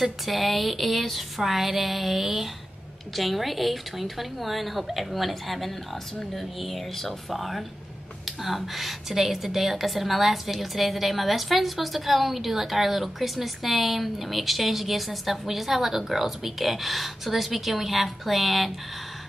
Today is Friday, January 8th, 2021. I hope everyone is having an awesome new year so far. Um, today is the day, like I said in my last video, today is the day my best friend is supposed to come. We do like our little Christmas thing and we exchange gifts and stuff. We just have like a girls weekend. So this weekend we have planned,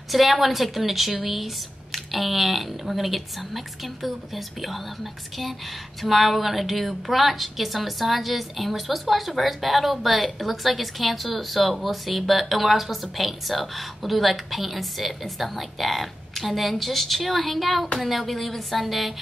today I'm going to take them to Chuy's and we're gonna get some Mexican food because we all love Mexican. Tomorrow we're gonna do brunch, get some massages, and we're supposed to watch the Verzuz battle, but it looks like it's canceled, so we'll see. But and we're all supposed to paint, so we'll do like paint and sip and stuff like that. And then just chill and hang out, and then they'll be leaving Sunday,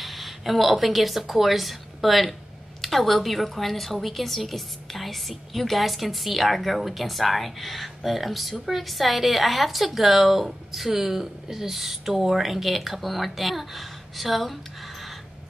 and we'll open gifts, of course. But I will be recording this whole weekend so you guys see you guys can see our girl weekend sorry. But I'm super excited. I have to go to the store and get a couple more things. So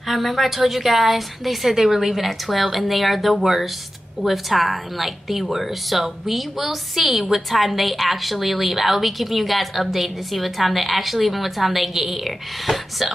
I remember I told you guys they said they were leaving at 12 and they are the worst with time like the worst. So we will see what time they actually leave. I will be keeping you guys updated to see what time they actually leave and what time they get here. So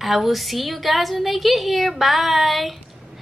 I will see you guys when they get here. Bye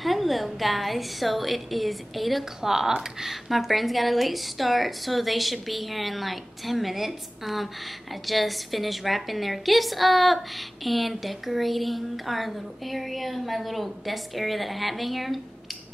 hello guys so it is eight o'clock my friends got a late start so they should be here in like 10 minutes um i just finished wrapping their gifts up and decorating our little area my little desk area that i have in here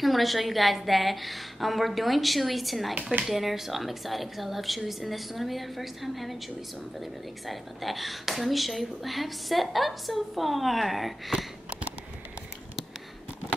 I'm going to show you guys that. Um, we're doing Chuy's tonight for dinner, so I'm excited because I love Chuy's, and this is going to be their first time having Chuy's, so I'm really, really excited about that. So let me show you what I have set up so far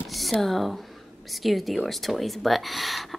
so excuse Dior's toys but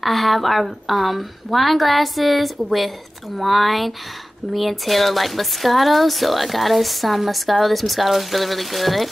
I have our um, wine glasses with wine me and Taylor like Moscato so I got us some Moscato this Moscato is really really good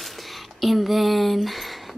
and then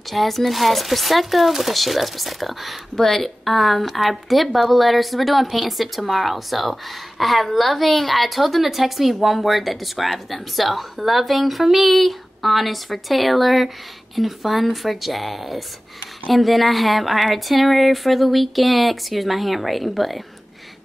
Jasmine has Prosecco because she loves Prosecco. But um, I did bubble letters. So we're doing paint and sip tomorrow. So I have loving. I told them to text me one word that describes them. So loving for me, honest for Taylor, and fun for Jazz. And then I have our itinerary for the weekend. Excuse my handwriting, but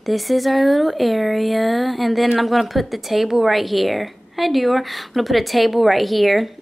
this is our little area. And then I'm going to put the table right here. Hi, Dior. I'm going to put a table right here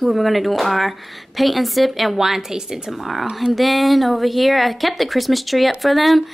where we're going to do our paint and sip and wine tasting tomorrow. And then over here, I kept the Christmas tree up for them.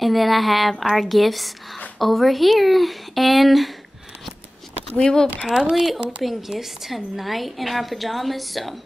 And then I have our gifts over here. And we will probably open gifts tonight in our pajamas. So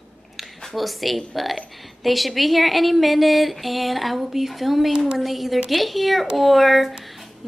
we'll see but they should be here any minute and i will be filming when they either get here or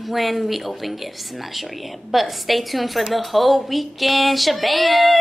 when we open gifts. I'm not sure yet but stay tuned for the whole weekend. Shabam!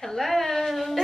Hello.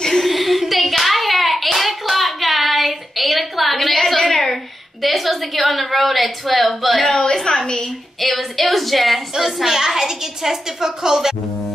They got here at 8 o'clock guys. 8 o'clock. And had dinner. they're supposed to get on the road at 12 but no it's not me. it was it was Jess it was me. i had to get tested for covid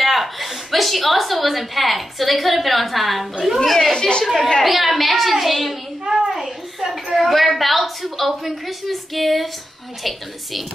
out. But she also wasn't packed, so they could have been on time. But yeah, she should have packed. We got matching jammies. Hi, what's up, girl? We're about to open Christmas gifts. Let me take them to see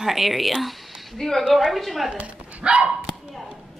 our area. Zero, go right with your mother. Yeah,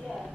yeah.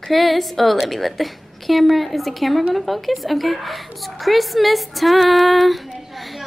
Chris, oh, let me let the camera, is the camera gonna focus? Okay, it's Christmas time.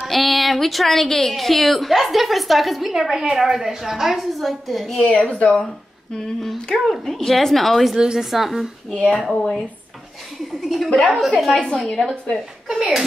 And we trying to get yeah. cute. That's different stuff because we never had ours that shiny. Ours was like this. Yeah, it was dull. Mm-hmm. Girl, dang. Jasmine always losing something. Yeah, always. but that would fit nice on you. That looks good. Come here.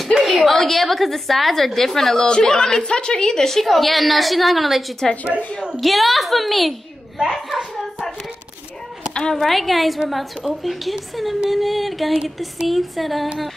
oh yeah, because the sides are different a little she bit. She won't let me touch her either. She go. Yeah, no, she's not gonna let you touch her. Get off of me. Last time she let us touch her. Yeah. All right, guys, we're about to open gifts in a minute. Gotta get the scene set up.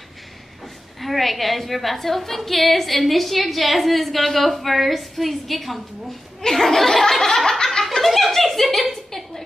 All right, guys, we're about to open gifts, and this year Jasmine is gonna go first. Please get comfortable. Look at Jason Taylor.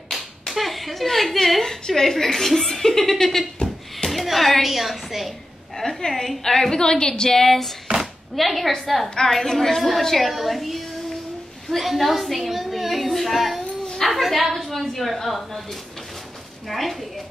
She like this. She ready for Christmas. you know, All right. Beyonce. Okay. All right, we're gonna get Jazz. We gotta get her stuff. All right, let's move a chair out the way. Please, no singing, please. I forgot which one's your. Oh no, this. No, I didn't it.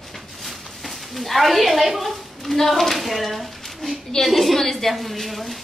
Are you didn't label them? No. Yeah. Yeah, this one is definitely yours.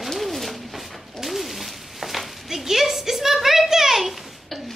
Ooh. Ooh. The gifts. It's my birthday.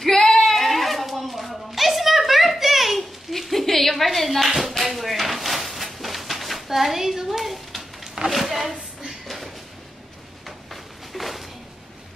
Girl. I have one more. Hold on. It's my birthday. Your birthday is not till February. Five days away. Yes.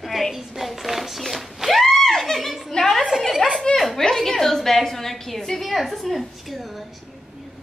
All right. these bags last year. Yeah. no, that's Where'd you get That's those bags when they're cute? CVS, that's new. She got them last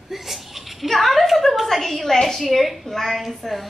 year. Yeah, all that's what the ones I gave you last year. Lying, so.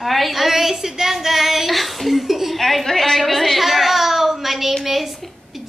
All right. All right, sit down, guys. All right, go ahead. All right, go ahead. Hello, my name is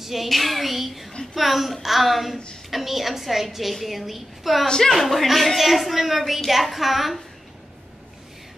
Jamie Marie from um. I mean, I'm sorry, Jay Daly from She don't know what her um, name. JasmineMarie.com.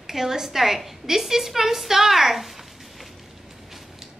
Okay, let's start. This is from Star.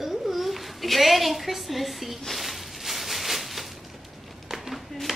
Ooh, red and Christmassy. Okay.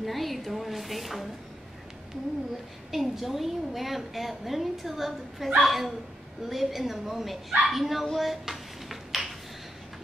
Now you're throwing a paper. Ooh, enjoying where I'm at, learning to love the present and live in the moment. You know what?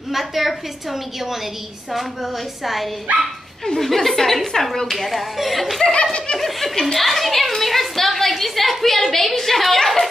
My therapist told me get one of these, so I'm real excited. Sorry, you sound real ghetto. now she giving me her stuff like she said we had a baby shower.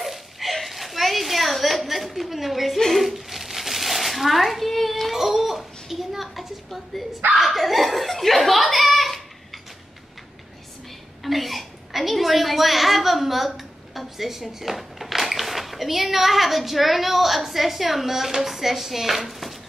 Write it down. Let, let the people know where it's. Target. Oh, you know, I just bought this. Ah! You bought that? I mean, I need more than one. I have a mug obsession too. If you know, I have a journal obsession, a mug obsession,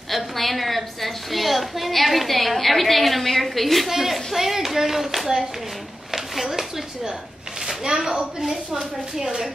a planner obsession. Yeah, planner Everything. journal. Everything in America. You planner, planner journal slash. Okay, let's switch it up. Now I'm gonna open this one from Taylor.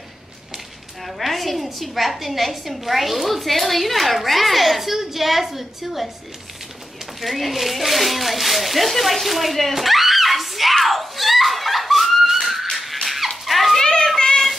All right. She, she wrapped it nice and bright. Ooh, Taylor, you know how to She rap. said two jazz with two S's. Period. That's so many like that. Just feel like she like this. I did it, bitch.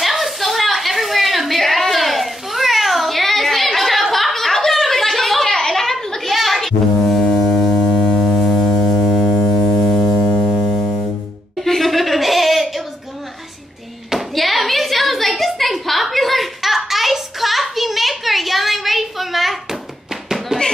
that was sold out everywhere in America. Yes. For real. Yes, Yeah, we didn't know I how popular I it was. It was like a check little- that, and I have to look at Yeah. the Target. And it was gone. I said, dang. Yeah, me and Taylor was like, this thing's popular. A iced coffee maker. Y'all ain't ready for my.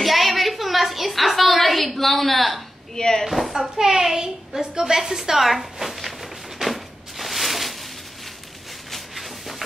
Y'all ain't ready for my Insta Our phone about to story. be blown up. Yes. Okay, let's go back to Star.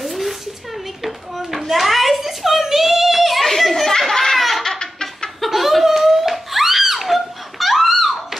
Ooh, she trying to make me go nice. It's for me. oh. Oh.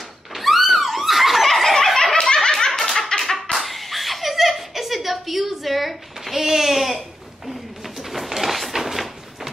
it's a it's a diffuser and.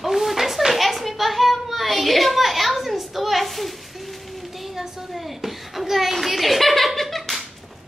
Oh, that's what he asked me if I had one. You Yeah. know what? I was in the store. I said, mm, dang, I saw that. I'm glad I didn't get it.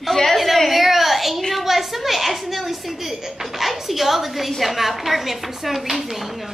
Oh, in a Jasmine. mirror. And you know what? Somebody accidentally sent it. I used to get all the goodies at my apartment for some reason, you know.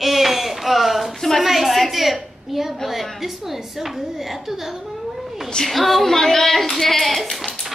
And uh, Somebody somebody, sent sent it. Yeah, but Oh, wow. this one is so good. I threw the other one away. oh my gosh, Jess.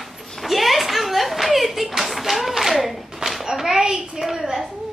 Yes, I'm loving it. Thank you, Star. All right, Taylor, last one.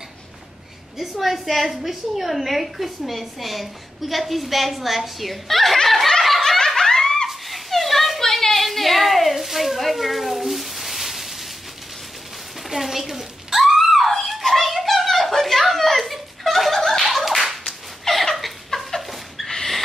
This one says, wishing you a Merry Christmas, and we got these bags last year. you love putting that in there. Yes. Like what, girl? Gotta make them. Oh, you got, you got my pajamas!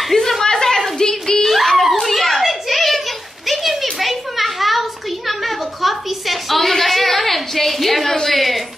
These are the ones that has a deep D and a oh, booty yeah, out. the Jade, they get me ready for my house, because you know I'm gonna have a coffee section. Oh my gosh, she's there. gonna have Jade You know everywhere.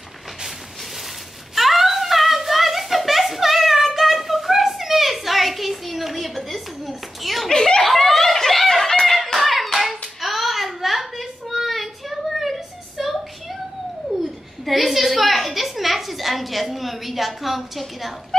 Oh my god, this is the best planner I got for Christmas! Sorry, Casey and Aaliyah, but this is cute. Oh, Jasmine, Lord mercy. Oh, I love this one. Taylor, this is so cute. That this is really for, this matches on JasmineMarie.com. Check it out.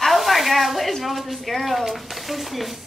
oh my god, what is wrong with this girl? What's this?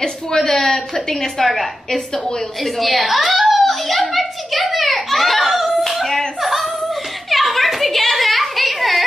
It's for the put thing that Star got. It's the oils to It's- yeah. Oh, y'all work together. Oh. Yes. Oh. Y'all work together. I hate her.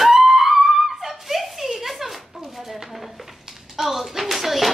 Oh, it's a 50. That's some. Oh, hold on, hold on. Oh, let me show you.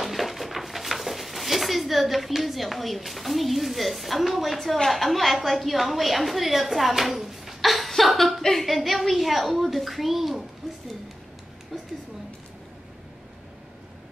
This is the diffusing oil. I'm gonna use this. I'm gonna wait till I, I'm gonna act like you. I'm gonna wait. I'm gonna put it up till I move. And then we have oh the cream. What's this? What's this one?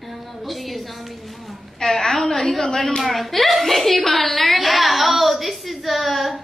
I don't know, but What's you use on me tomorrow. Uh, I don't know. You gonna learn tomorrow. you gonna learn? Yeah. Oh, this is a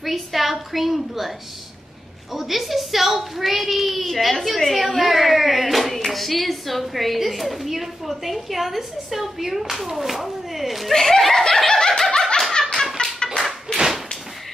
freestyle cream blush. Oh, this is so pretty. Thank you, Taylor. You are crazy. She is so crazy. This is beautiful. Thank y'all. This is so beautiful. All of this.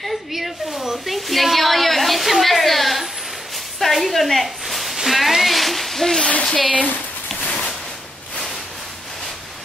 That's beautiful. Thank you. Thank y'all. Your, Of get your mess course. up. Star, you go next. Alright. Put me on the chair.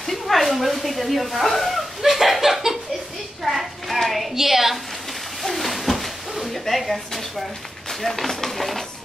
People probably gonna really think that you, bro. It's it's trash. Alright. Yeah. Ooh, your bag got smushed by. Yeah, these are yours.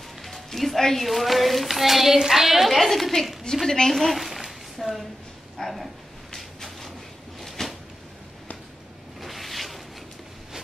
These are yours. Thank I don't know, you. Could pick. Did you put the names on? So, okay.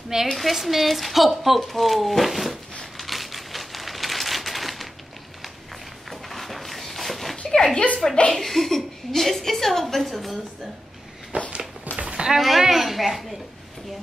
Merry Christmas. Ho, ho, ho. She got gifts for days. it's, it's a whole bunch of little stuff. All I right. wrap it. Yeah.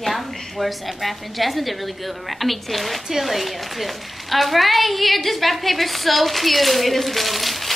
Yeah, I'm worse at rapping. Jasmine did really good with rap. I mean, Taylor. Taylor, yeah, Taylor. All right, here. This wrap paper is so cute. it is adorable.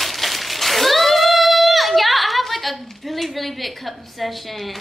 Ooh, y'all, I have like a really, really big cup obsession.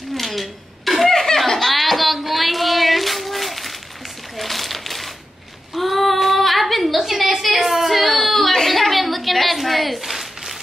Hmm. why I gonna go in here? You know what? It's okay. Oh, I've been looking at this too. I've really been looking at nice. this.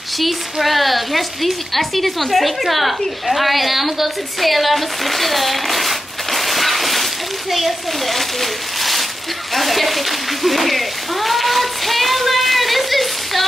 She scrub. Yes, these. I see this on TikTok. All right, now I'm gonna go to Taylor. I'm gonna switch it up. Tell you something after this. Okay. Oh, Taylor, this is so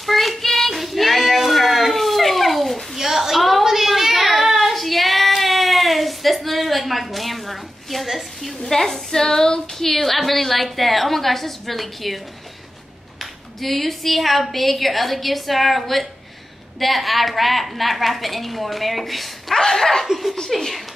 freaking cute. I know her. Yo, oh, you oh put it in my there. gosh, yes. That's literally like my glam room. Yeah, that's cute. That's so cute. I really like that. Oh my gosh, that's really cute. Do you see how big your other gifts are? What that I wrap, not wrap it anymore. Merry Christmas.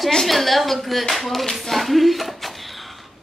She- Jasmine love a good quote or something.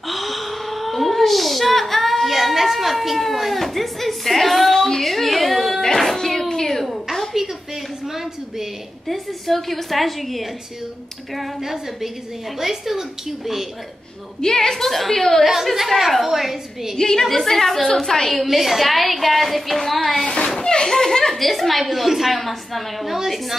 Oh, Ooh. shut up. Yeah, that's my pink one. This is That's so cute. cute. That's cute, cute. I hope you can fit because mine's too big. This is so cute. What size you get? A two. Girl. That was the biggest they had. But it still look cute big. Yeah, it's supposed to be. A, No, that's because the style. four, it's big. Yeah, you know This supposed to is have it so so tight. cute. Missguided, guys, if you want. This might be a little tight on my stomach. A No, it's big not.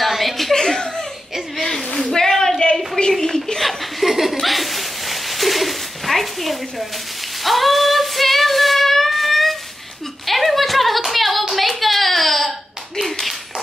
stomach. It's really it on a day before you eat. I can't her. oh, Taylor! Everyone trying to hook me up with makeup.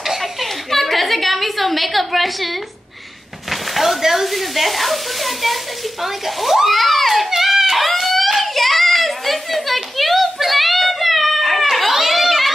I can't My it. cousin got me some makeup brushes. Oh, that was in the bath. I was looking at that, so she finally got. Oh, yes! Oh, yes! This is a cute planner! I Oh, got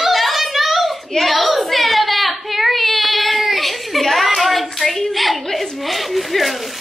notes, Yes. notes in about period. Y'all are crazy. What is wrong with you girls?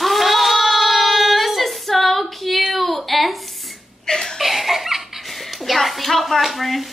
Oh, this is so cute. S. Yeah, Help, help my friend.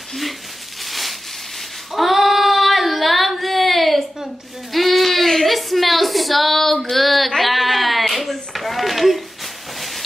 Oh, oh I love this. Don't do that. Mmm, this smells so good, guys. it was started.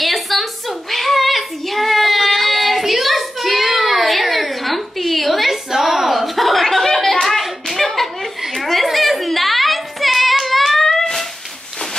And some sweats, yes. Oh, These are cute. And they're comfy. Oh, they're They're soft. soft. I cannot deal with y'all. This is nice, Taylor.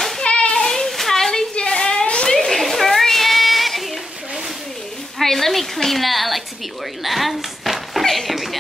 Okay, Kylie J. Period. She is crazy. All right, let me clean that. I like to be organized. All right, here we go.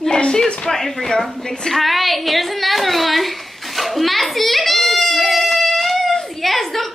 Yeah, she was fronting for y'all. All right, here's another one. My slippers. Yes, them.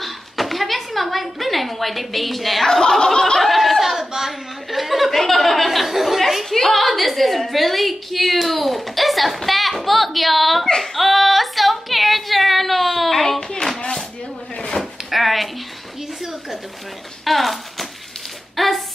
Have you seen my white? They're not even white. They're beige now. I saw the bottom of that. Oh, that's cute. Oh, this is really cute. It's a fat book, y'all. Oh, self-care journal. I cannot deal with her. All right. You still look at the front. Oh, a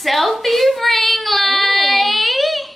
selfie ring light.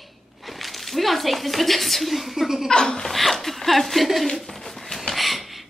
We're gonna take this with us tomorrow.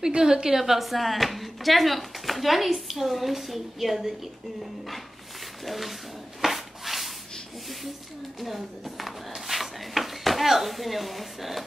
we can hook it up outside. Jasmine, do I need? Hold on, let me see. Yeah, the mm, the other side. Is it this side? No, this side. Sorry. I had open it one side.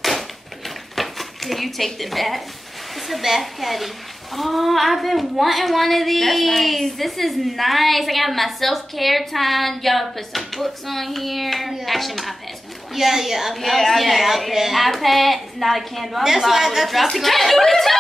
Did you take the back? It's a bath caddy. Oh, I've been wanting one of these. nice. This is nice. I got my self care time. Y'all put some books on here. Yeah. Actually, my iPad's gonna go. Yeah, yeah. I, Yeah, I was yeah, thinking yeah. iPad. iPad, not a candle. I'm That's why I liable to got drop this the candle in the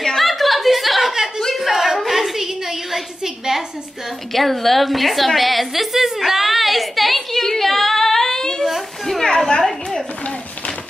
Yeah. I caught this I got this We know. I see, you know, you like to take baths and stuff. You gotta love me That's some nice. bad. This is I like nice. that. Thank That's you cute. You're guys. welcome. You got a lot of gifts.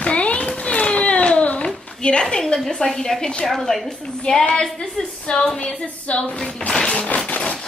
It's nice. Thank you. Yeah, that thing looked just like you. That picture, I was like, this is. Yes, this is so me. This is so freaking cute.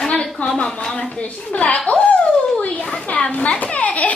I'm gonna call my mom after this. She's gonna be like, "Ooh, y'all got money."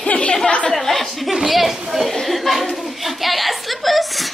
You posted that last yeah, she did. y'all got slippers.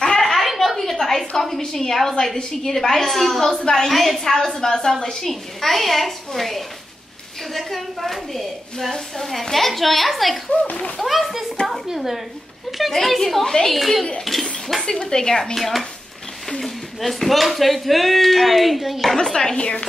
I, had, I didn't know if you get the iced coffee machine yet. I was like, did she get it? But I didn't see you post about it. and You I- didn't tell us about it, so I was like, she didn't get it. I asked for it. Because I couldn't find it. But I was so happy. That joint, I was like, "Who? Why is this popular?" drinks Thank nice you. coffee. Thank you. Let's see what they got me, y'all. Let's go, Tay Tay. All right. I'm gonna start here.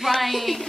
Crying.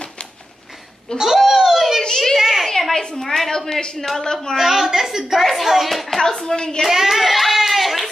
Oh, you need that. Yeah, nice wine opener. She know I love wine. Oh, that's a good First one. house, housewarming gift. Yes.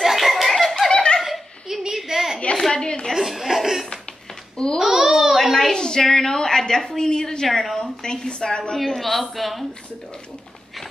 you need that. yes, I do. Yes, yes. Ooh, Oh. a nice journal. I definitely need a journal. Thank you, Star. I love You're this. welcome. It's adorable.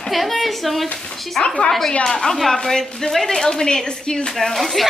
Taylor is so much. She's so I'm proper, y'all. I'm Yeah. proper. The way they open it, excuse them. I'm sorry.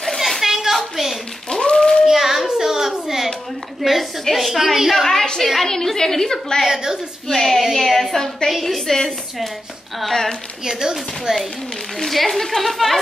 Put that thing open. Ooh. Yeah, I'm so upset. But it's okay. It's fine. No, a actually, pair. I didn't use hair because these are flat. Yeah, those is flat. Yeah, yeah, so thank you, sis. It's trash. Uh, Uh, Yeah, those is flat. You need them. Jasmine coming for us.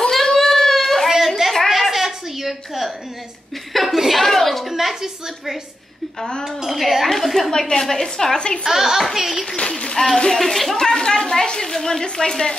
Are Yeah, you that's cut? that's actually your cut. And this. Oh. It matches slippers. Oh, okay. Yeah. I have a cup like that, but it's fine. I'll take two. Oh, okay. You can keep it. Oh, okay, okay. Remember I got lashes and one just like that?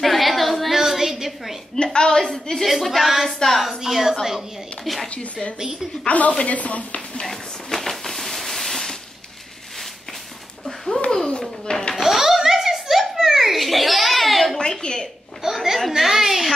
They had those No, lashes? they different. No, oh, it's, it's just It's without the stops. Yeah, it's oh, like, oh. yeah, yeah. Got you, sis. But you can keep I'm open this one next. Ooh. Oh, matching slippers. Yeah. Yeah. Good blanket. Oh, I that's love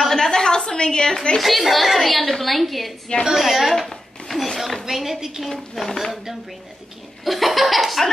nice. another housewarming gift. Thank She you. loves to be under blankets. Yeah, Oh know I yeah. Oh, bring that to camp. No, no, don't bring that to camp. do. On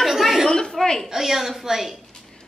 the flight, on the flight. Oh yeah, on the flight.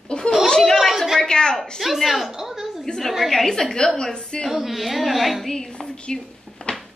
Ooh, Ooh, she know like to that- work out. She Those know. are, oh, those are These are the workout. These are good ones too. Oh, Mhm. yeah. I like these. These are cute.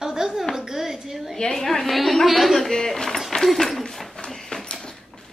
Oh, those don't look good, Taylor. Yeah, you are. They make my butt look good.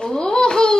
Ooh,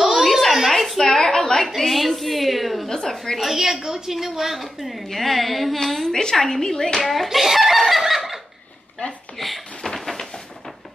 Oh, these are nice, sir. I like these. Thank you. Those are pretty. Oh yeah, go to your new wine opener. Yes. Mhm. They trying to get me lit, girl. That's cute.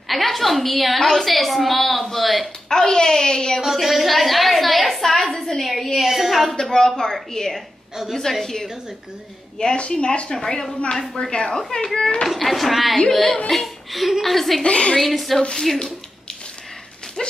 I got you a medium. I know Oh, you said small. small, but Oh yeah, yeah, yeah. Oh, With the- they're- like, there, like- there's sizes in there. Yeah. Yeah. Sometimes the bra part. Yeah. Oh, These those are cute. Those are good. Yeah, she matched them right up with my workout. Okay, girl. I tried. You but knew me. I was like, this green is so cute.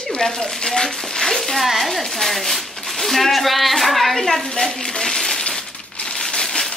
She wrap up, Jess? I tried. I got tired. She tried I'm happy hard. not to left either.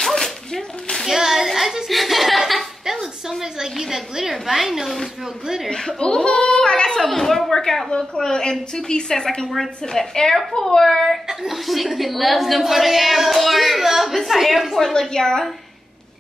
Oh, Jess. Yeah, I, I just know that. that looks so much like you, that glitter, but I didn't know it was real glitter. Ooh, I got some more workout little clothes and two piece sets I can wear to the airport. She loves them for Oh, the yeah. airport. You love This how airport look, y'all.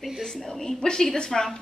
They just know me. Where'd she get this from?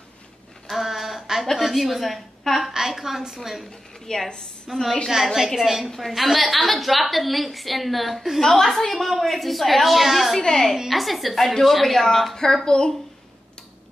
Uh, Icon What the viewers Swim. in? Huh? Icon Swim. Yes. My mom make sure got like it 10 I'm gonna I'm gonna drop the links in the. Oh, I saw your mom wearing two sweaters. Oh, I did see that. Mhm. I said subscription. Adorable, I mean, y'all. Purple.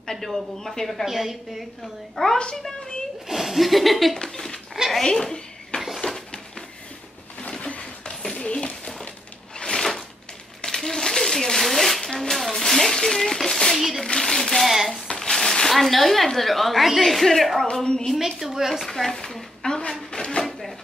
Adorable. My favorite color. Yeah, your favorite color. Oh, she know me. Alright. Let's see. Dude, this damn good. I know. Next year. It's for you to beat your best. I know you got glitter all over I you. did glitter all over You make the world sparkle. Okay, I like that.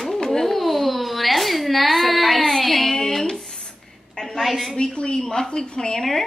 Ooh. Ooh, that is Some nice. nice. A nice Planner. weekly, monthly planner.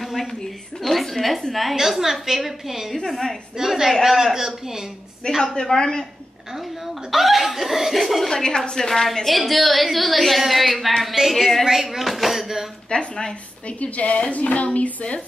I like these. These are Those, nice. that's nice. Those are my favorite pins. These are nice. They Those look are like, really uh, good pins. They help the environment. I don't know, but Oh! they're This one good. looks like it helps the environment. it so do. It do look like Yeah. very environmental. they Yeah. just write real good though. That's nice. Thank you, Jazz. You know me, sis.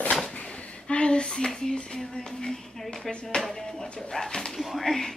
Alright, let's see. Here's Taylor. Merry Christmas. I didn't want to rap anymore.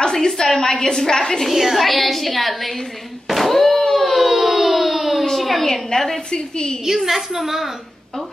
Also, you started my gifts rapping. Yeah. yeah, she got lazy. Ooh, she got me another two piece. You match my mom. Oh,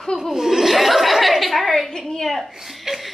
yes, I heard. I heard. Hit me up.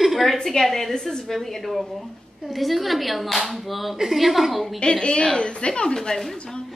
We're together. This is really adorable. This is gonna be a long vlog. We have a whole weekend It is. stuff. They're gonna be like, what's wrong?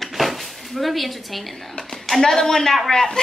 We're gonna be entertaining though. Another one not wrapped.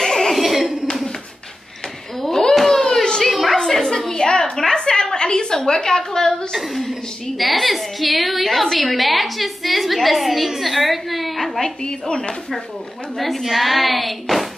Ooh, she my sis hooked me up. When I said I, want, I need some workout clothes, she That is listened. cute. You gonna be pretty. matching sis with Yes. the sneaks and everything. I like these. Oh, another purple. What a That's lovely nice. style.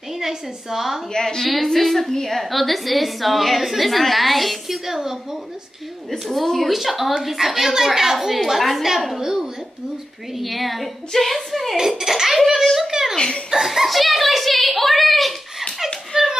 They nice and soft. Yeah, she Mhm. sis hooked me up. Oh, this is Mhm. soft. Yeah, this, this is is nice. nice. This cute got a little hole. That's cute. This is Ooh, cute. we should all get some I really airport like that. Ooh, outfits. I I like that blue. That blue's pretty. Yeah. Jasmine. I really look at them. she act like she ain't ordering. I just put them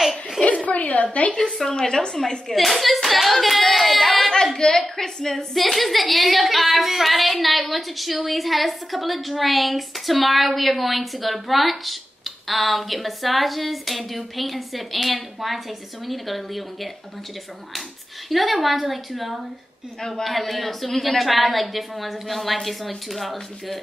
all in the bag. It's pretty though. Thank you so much. That was some nice gifts. This was so That was good. That was a good Christmas. This is the end of our Friday night. We went to Chuy's, had us a couple of drinks. Tomorrow we are going to go to brunch, um, get massages, and do paint and sip and wine tasting. So we need to go to Lidl and get a bunch of different wines. You know their wines are like two dollars. Oh wow. at yeah. Lidl, so we can Whenever try I- like different ones. If we don't like it, it's only two dollars. We good.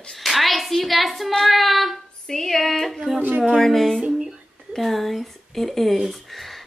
All right, see you guys tomorrow. See ya. Good morning, guys. It is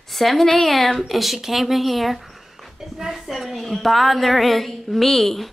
7 a.m. and she came in here It's not 7 a.m. bothering me.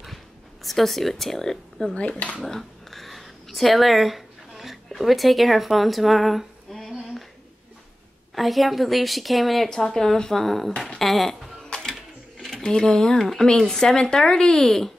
Let's go see what Taylor. The light is low. Taylor, we're taking her phone tomorrow. Mhm. I can't believe she came in here talking on the phone at 8 a.m. I mean 7:30.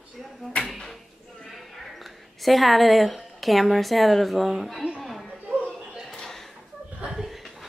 Say hi to the camera. Say hi to the vlog.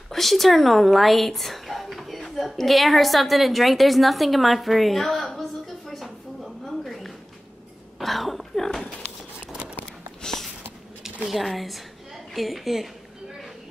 What's she turning on lights? It's up there. Getting her something to drink. There's nothing in my fridge. No, I was looking for some food. I'm hungry. Oh. You guys, it, it,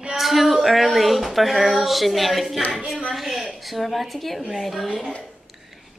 No, Too early no, for her shenanigans. It's not in my head. so we're about to get ready.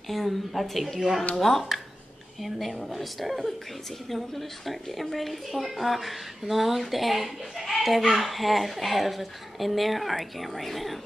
And I'll take you on a walk. And then we're gonna start going crazy. And then we're gonna start getting ready for our long day that we have ahead of us. And they're arguing right now.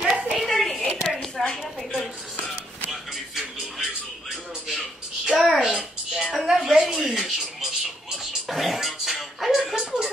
That's 8:30. 8:30. So I get up at 8:30. Sir, I'm not ready. I got a couple of.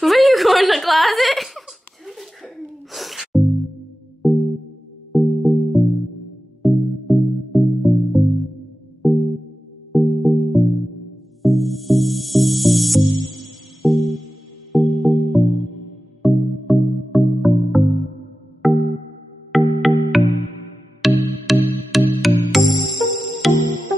Where you going in the closet?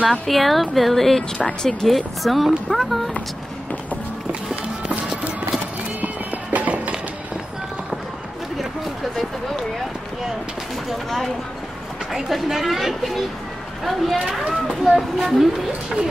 Lafayette Village, about to get some brunch. have to get approved because they took over, yeah? Yeah, you don't lie. Are you touching that either? Oh yeah? Look, let me you.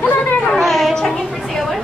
Hello there, hi. Check in for Taylor.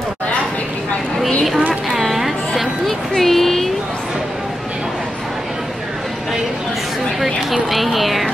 We are at Simply Crepes. Super cute in here.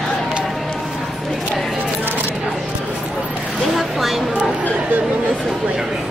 They have flying mimosas, the mimosa flavors.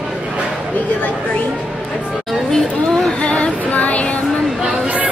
We get like three. We all have flying mimosas.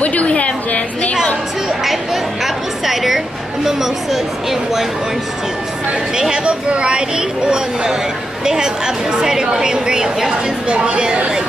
What do we have, Jazz? We have two apple, apple cider mimosas and one orange juice. They have a variety or none. They have apple cider cranberry and orange juice, but we didn't like cranberry juice. So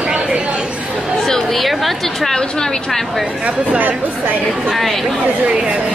we are about to try. Which one are we trying first? Apple cider. Apple cider. All right, Because we already have it.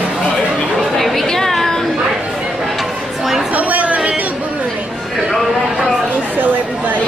here we go. Oh wait, let me do a boomerang. Let me show everybody.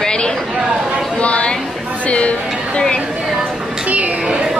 Ready? One, two, three. Cheers.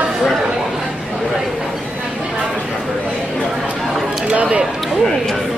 Love it.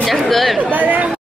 That's good.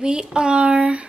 We are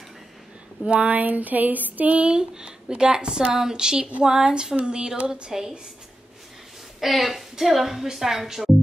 wine tasting. We got some cheap wines from Lidl to taste. And Taylor, we're starting with your.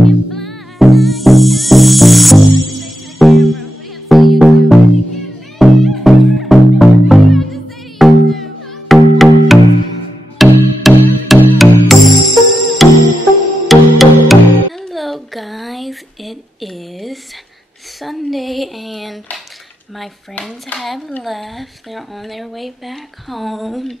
On their way back home.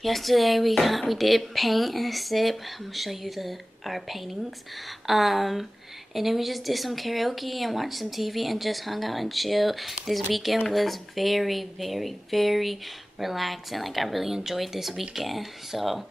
Yesterday we got we did paint and sip. I'm gonna show you the our paintings. Um, and then we just did some karaoke and watched some TV and just hung out and chilled. This weekend was very, very, very relaxing. Like I really enjoyed this weekend. So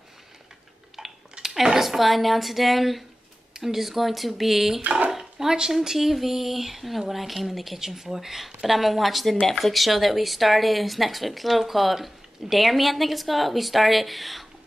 it was fun. Now today I'm just going to be watching TV. I don't know what I came in the kitchen for, but I'm gonna watch the Netflix show that we started. It's Netflix show called Dare Me, I think it's called. We started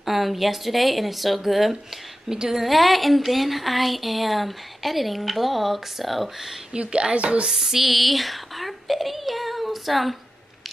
um, yesterday and it's so good. I'm doing that and then I am editing vlogs so you guys will see our video. So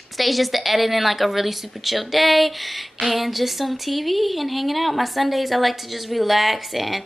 today's just the editing like a really super chill day and just some TV and hanging out. My Sundays I like to just relax and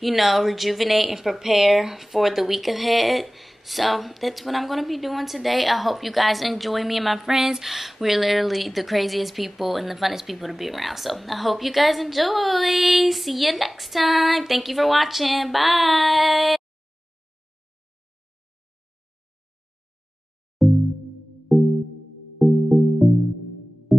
you know rejuvenate and prepare for the week ahead. So that's what I'm going to be doing today. I hope you guys enjoy me and my friends. We're literally the craziest people and the funnest people to be around. So I hope you guys enjoy. See you next time. Thank you for watching. Bye.